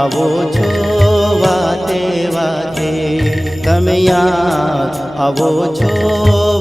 આવો છો વાતે વાતે. તમે યાદ આવો છો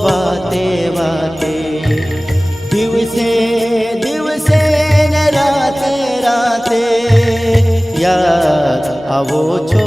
વાતે વાતે. દિવસે દિવસે ને રાતે રાતે. યાદ આવો છો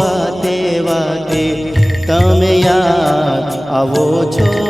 વાતે વાતે. તમે યાદ આવો છો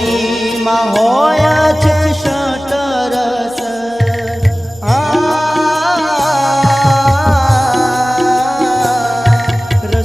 રસોઈમાં હોય છે શટરસ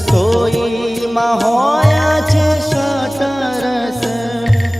રસોઈમાં હોય છે શટરસ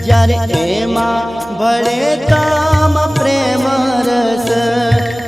જ્યારે એમાં ભળે કામ પ્રેમ રસ.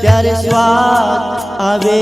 ત્યારે સ્વાદ આવે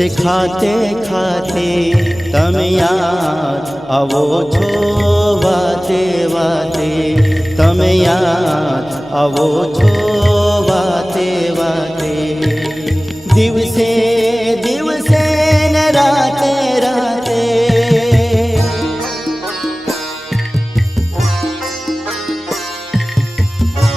છે ખાતે ખાતે તમે યાદ આવો છો? વાતે વાતે તમે યાદ આવો છો?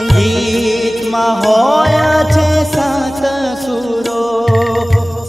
સંગીતમાં હોય છે સાત સુરો.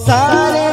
સારે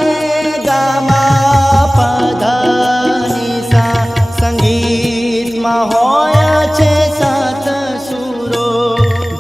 ગામા પધની સા સંગીતમાં હોય છે સાત સુરો.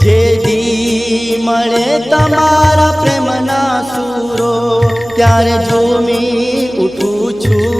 જે દી મળે તમારા પ્રેમના સુરો. ત્યારે ઝૂમી ઉઠું છું,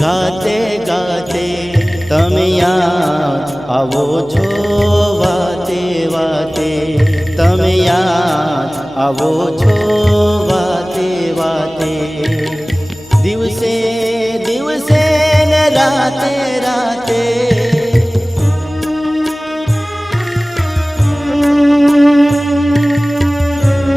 ગાતે ગાતે તમે યાદ આવો છો વાતે. યાદ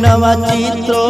નવા ચિત્રો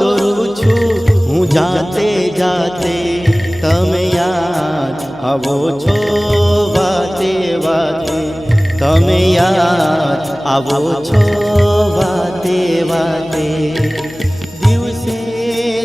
દોરું છું હું જાતે જાતે. તમે યાદ આવો છો. આવો છો વાતે વાતે. દિવસે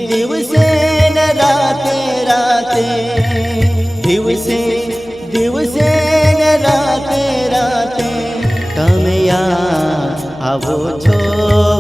દિવસે ને રાતે રાતે. દિવસે દિવસે ને રાતે રાતે. તમે આવો છો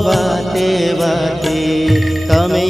વાતે વાતે. તમે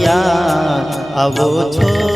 આવો છો